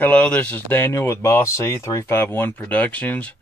Hello, this is Daniel with Boss C351 Productions.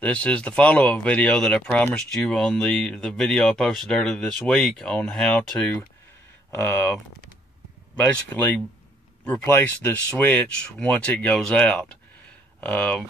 This is the follow-up video that I promised you on the, the video I posted earlier this week on how to uh, basically replace the switch once it goes out. Uh,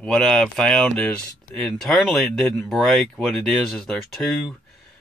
what I found is internally it didn't break. What it is is there's two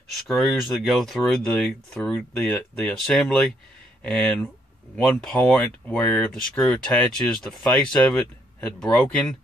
screws that go through the through the the assembly and one point where the screw attaches the face of it had broken.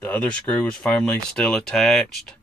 The other screw was firmly still attached.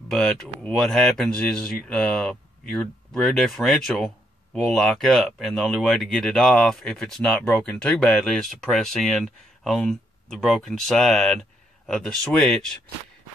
But what happens is uh, your rear differential will lock up and the only way to get it off if it's not broken too badly is to press in on the broken side of the switch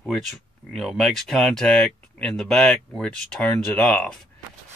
which you know makes contact in the back which turns it off.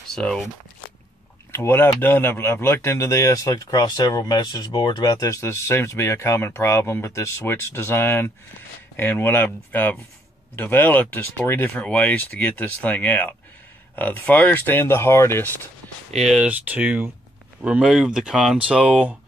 So what I've done, I've, I've looked into this, looked across several message boards about this. This seems to be a common problem with this switch design. And what I've, I've developed is three different ways to get this thing out. Uh, the first and the hardest is to remove the console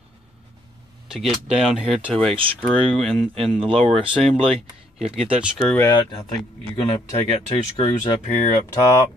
to get down here to a screw in, in the lower assembly. You have to get that screw out. I think you're going to to take out two screws up here up top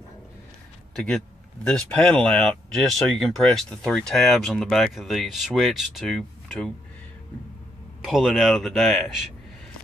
to get this panel out just so you can press the three tabs on the back of the switch to to pull it out of the dash.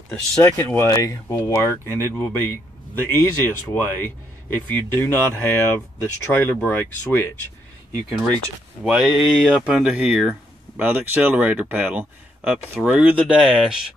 The second way will work and it will be the easiest way if you do not have this trailer brake switch. You can reach way up under here by the accelerator pedal up through the dash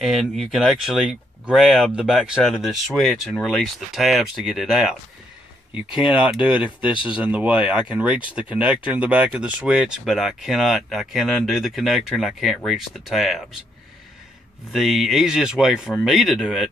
and you can actually grab the backside of this switch and release the tabs to get it out. You cannot do it if this is in the way. I can reach the connector in the back of the switch, but I cannot, I can't undo the connector and I can't reach the tabs. The easiest way for me to do it,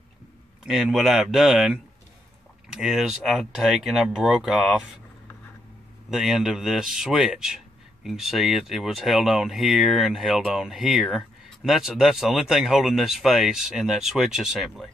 and what I've done, is I take and I broke off the end of this switch. You can see it, it was held on here and held on here. And that's, that's the only thing holding this face in that switch assembly.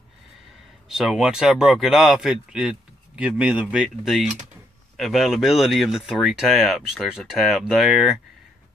So once I broke it off, it, it give me the the availability of the three tabs. There's a tab there,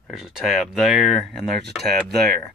there's a tab there, and there's a tab there.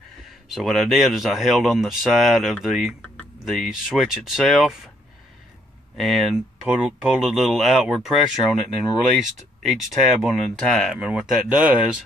So what I did is I held on the side of the the switch itself and pulled, pulled a little outward pressure on it and released each tab one at a time. And what that does,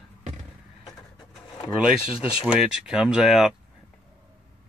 releases the switch, comes out,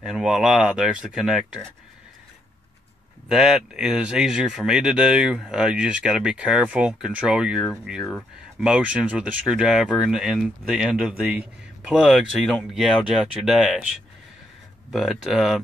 and voila, there's the connector that is easier for me to do. Uh, you just got to be careful, control your your motions with the screwdriver and, and the end of the plug so you don't gouge out your dash. But uh,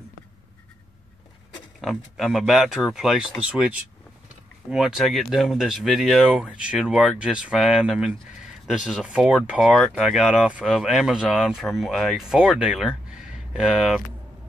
I'm I'm about to replace the switch. Once I get done with this video, it should work just fine. I mean, this is a Ford part I got off of Amazon from a Ford dealer. Uh,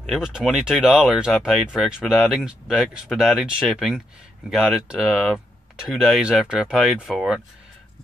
it was $22 I paid for expediting expedited shipping and got it uh, two days after I paid for it.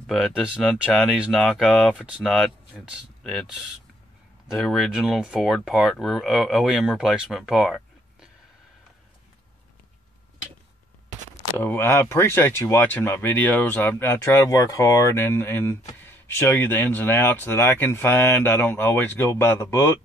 But this is not a Chinese knockoff. It's not. It's it's the original Ford part OEM replacement part. So I appreciate you watching my videos. I, I try to work hard and and show you the ins and outs that I can find. I don't always go by the book,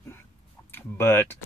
but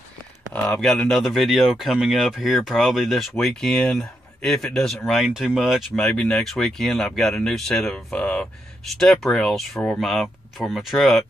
uh, I've got another video coming up here probably this weekend. If it doesn't rain too much, maybe next weekend. I've got a new set of uh, step rails for my for my truck.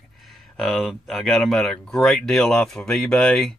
Uh, I got them at a great deal off of eBay.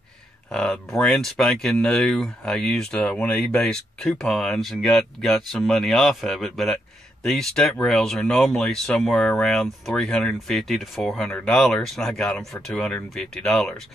Uh, brand spanking new. I used uh, one of eBay's coupons and got got some money off of it. But I, these step rails are normally somewhere around 350 to 400 dollars, and I got them for 250 dollars.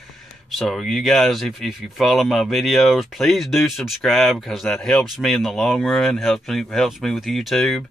So you guys, if, if you follow my videos, please do subscribe because that helps me in the long run, helps me, helps me with YouTube.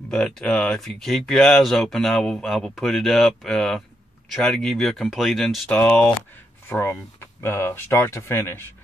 But, uh, if you keep your eyes open, I will, I will put it up, uh, try to give you a complete install from, uh, start to finish.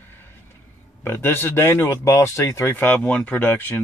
But this is Daniel with Boss C351 Productions.